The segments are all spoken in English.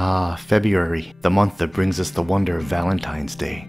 Ah, February, the month that brings us the wonder of Valentine's Day.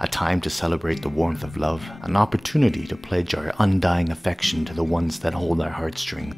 A time to celebrate the warmth of love, an opportunity to pledge our undying affection to the ones that hold our heartstrings.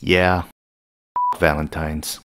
yeah, Valentine's.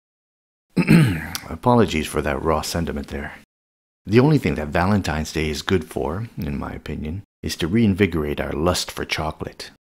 Apologies for that raw sentiment there. The only thing that Valentine's Day is good for, in my opinion, is to reinvigorate our lust for chocolate.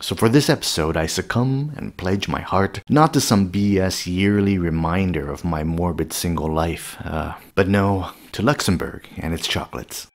So for this episode, I succumb and pledge my heart not to some BS yearly reminder of my morbid single life, uh, but no, to Luxembourg and its chocolates.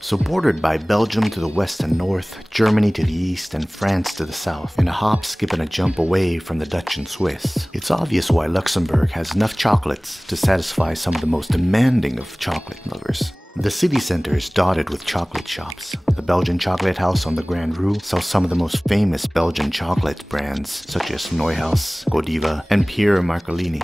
So bordered by Belgium to the west and north, Germany to the east, and France to the south, and a hop, skip, and a jump away from the Dutch and Swiss, it's obvious why Luxembourg has enough chocolates to satisfy some of the most demanding of chocolate lovers. The city center is dotted with chocolate shops. The Belgian Chocolate House on the Grand Rue sells some of the most famous Belgian chocolate brands, such as Neuhaus, Godiva, and Pierre Marcolini.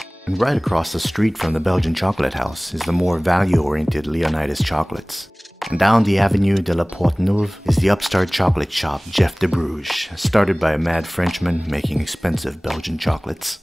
And right across the street from the Belgian Chocolate House is the more value-oriented Leonidas Chocolates. And down the Avenue de la Porte Neuve is the upstart chocolate shop Jeff de Bruges, started by a mad Frenchman making expensive Belgian chocolates.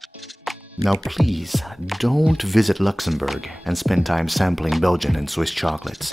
Now please, don't visit Luxembourg and spend time sampling Belgian and Swiss chocolates.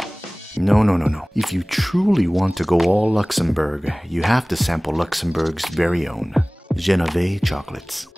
No, no, no, no. If you truly want to go all Luxembourg, you have to sample Luxembourg's very own Genaveh chocolates.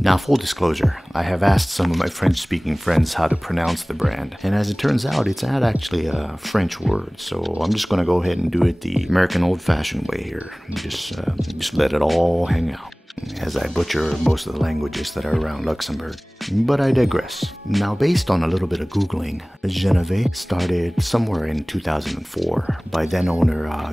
Now, full disclosure, I have asked some of my French speaking friends how to pronounce the brand, and as it turns out, it's not actually a French word, so I'm just gonna go ahead and do it the American old fashioned way here. Just, uh, just let it all hang out as I butcher most of the languages that are around Luxembourg. But I digress. Now, based on a little bit of Googling, Genaveh started somewhere in 2004 by then owner uh,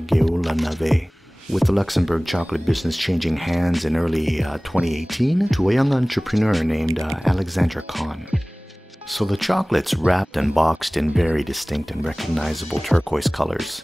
Guillaume Navet, with the Luxembourg chocolate business changing hands in early uh, 2018 to a young entrepreneur named uh, Alexandra Kahn. So the chocolates wrapped and boxed in very distinct and recognizable turquoise colors.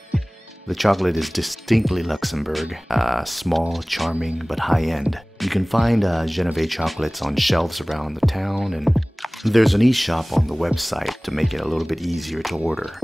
The chocolate is distinctly Luxembourg, uh, small, charming, but high-end. You can find uh, Genaveh chocolates on shelves around the town, and there's an e-shop on the website to make it a little bit easier to order.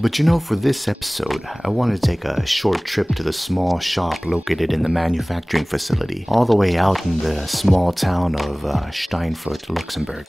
But you know, for this episode, I wanted to take a short trip to the small shop located in the manufacturing facility, all the way out in the small town of uh, Steinfort, Luxembourg.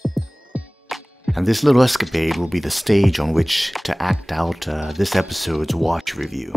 And this little escapade will be the stage on which to act out uh, this episode's watch review.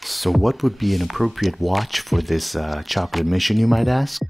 So, what would be an appropriate watch for this uh, chocolate mission, you might ask?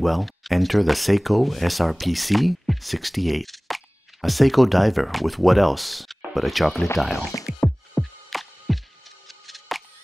Well, enter the Seiko SRPC 68. A Seiko diver with what else but a chocolate dial.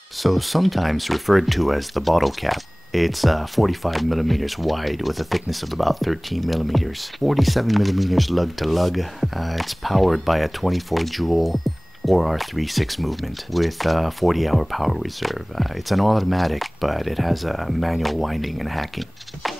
So, sometimes referred to as the bottle cap, it's uh, 45 millimeters wide with a thickness of about 13 millimeters, 47 millimeters lug to lug. Uh, it's powered by a 24 jewel 4R36 movement with a 40 hour power reserve. Uh, it's an automatic, but it has a manual winding and hacking.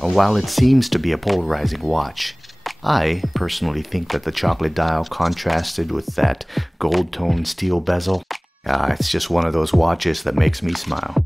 Uh, while it seems to be a polarizing watch, I personally think that the chocolate dial contrasted with that gold toned steel bezel, uh, it's just one of those watches that makes me smile.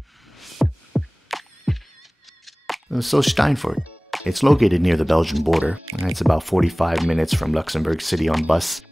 Uh, so Steinfort. It's located near the Belgian border. It's about 45 minutes from Luxembourg City on bus.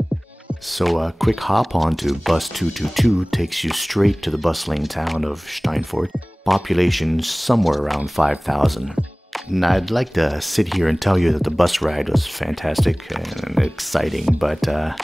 So a quick hop on to bus 222 takes you straight to the bustling town of Steinfort. Population somewhere around 5,000. And I'd like to sit here and tell you that the bus ride was fantastic and exciting, but uh,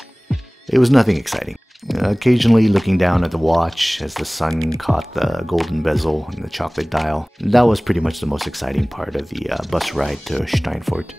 it was nothing exciting. Occasionally looking down at the watch as the sun caught the golden bezel and the chocolate dial. That was pretty much the most exciting part of the uh, bus ride to Steinfort.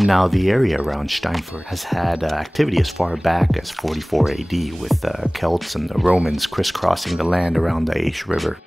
Now, the area around Steinfort has had uh, activity as far back as 44 AD, with the uh, Celts and the Romans crisscrossing the land around the Eisch River.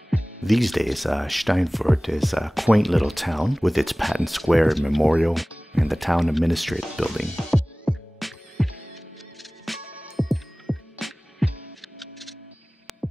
These days, uh, Steinfort is a quaint little town with its patent square and memorial, and the town administrative building.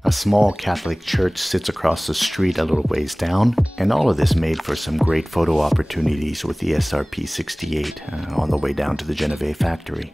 A small Catholic church sits across the street a little ways down, and all of this made for some great photo opportunities with the SRP 68 uh, on the way down to the Genaveh factory.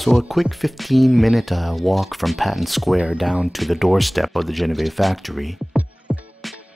So a quick 15 minute uh, walk from Patent Square down to the doorstep of the Genaveh factory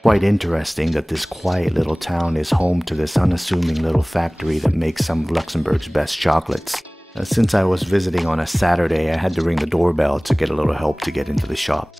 Quite interesting that this quiet little town is home to this unassuming little factory that makes some of Luxembourg's best chocolates. Uh, since I was visiting on a Saturday, I had to ring the doorbell to get a little help to get into the shop.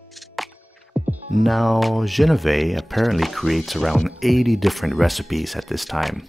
Now, Genaveh apparently creates around 80 different recipes at this time.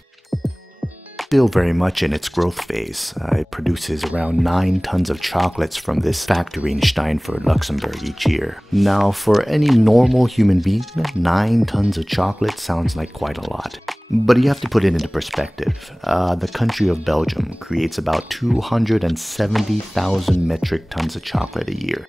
Still very much in its growth phase, uh, it produces around 9 tons of chocolates from this factory in Steinfort, Luxembourg each year. Now, for any normal human being, 9 tons of chocolate sounds like quite a lot. But you have to put it into perspective. Uh, the country of Belgium creates about 270,000 metric tons of chocolate a year.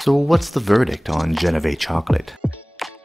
So what's the verdict on Genaveh chocolate?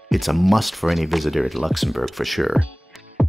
It's a must for any visitor at Luxembourg for sure.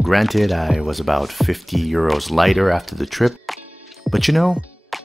Granted, I was about 50 euros lighter after the trip, but you know,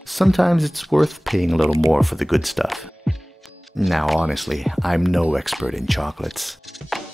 sometimes it's worth paying a little more for the good stuff. Now, honestly, I'm no expert in chocolates,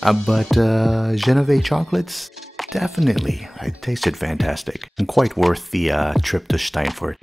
uh, but uh, Genaveh chocolates, definitely, it tasted fantastic and quite worth the uh, trip to Steinfort.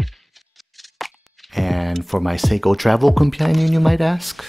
And for my Seiko travel companion, you might ask?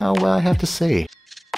Oh, well, I have to say,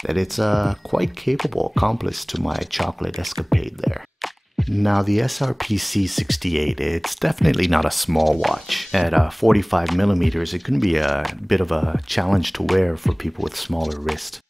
that it's a quite capable accomplice to my chocolate escapade there. Now the SRPC 68, it's definitely not a small watch. At uh, 45 millimeters, it can be a bit of a challenge to wear for people with smaller wrists.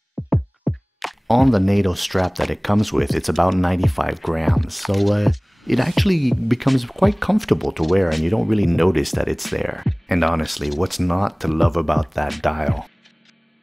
On the NATO strap that it comes with, it's about 95 grams, so uh, it actually becomes quite comfortable to wear and you don't really notice that it's there. And honestly, what's not to love about that dial?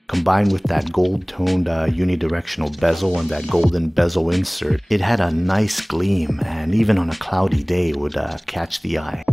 Combined with that gold-toned uh, unidirectional bezel and that golden bezel insert, it had a nice gleam and even on a cloudy day would uh, catch the eye.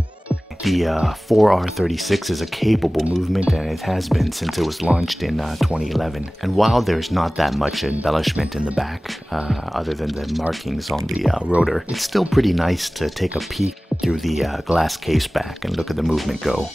The uh, 4R36 is a capable movement and it has been since it was launched in uh, 2011. And while there's not that much embellishment in the back, uh, other than the markings on the uh, rotor, it's still pretty nice to take a peek through the uh, glass case back and look at the movement go.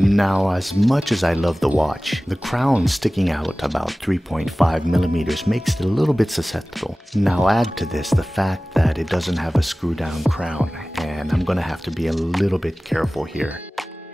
Now, as much as I love the watch, the crown sticking out about 3.5 millimeters makes it a little bit susceptible. Now add to this the fact that it doesn't have a screw down crown, and I'm gonna have to be a little bit careful here.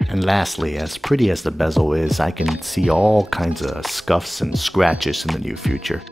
And lastly, as pretty as the bezel is, I can see all kinds of scuffs and scratches in the near future.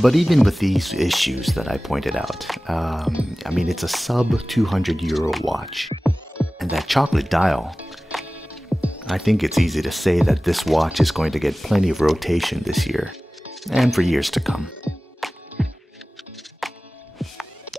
But even with these issues that I pointed out, um, I mean, it's a sub 200 euro watch. And that chocolate dial, I think it's easy to say that this watch is going to get plenty of rotation this year, and for years to come.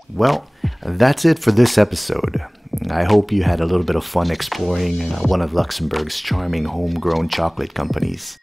Well, that's it for this episode. I hope you had a little bit of fun exploring uh, one of Luxembourg's charming homegrown chocolate companies,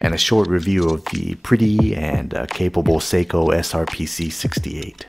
and a short review of the pretty and uh, capable Seiko SRPC 68.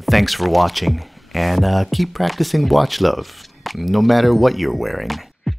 Thanks for watching, and uh, keep practicing watch love, no matter what you're wearing.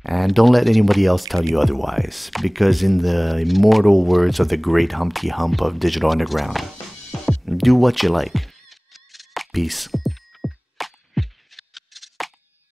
And don't let anybody else tell you otherwise, because in the immortal words of the great Humpty Hump of Digital Underground, do what you like. Peace.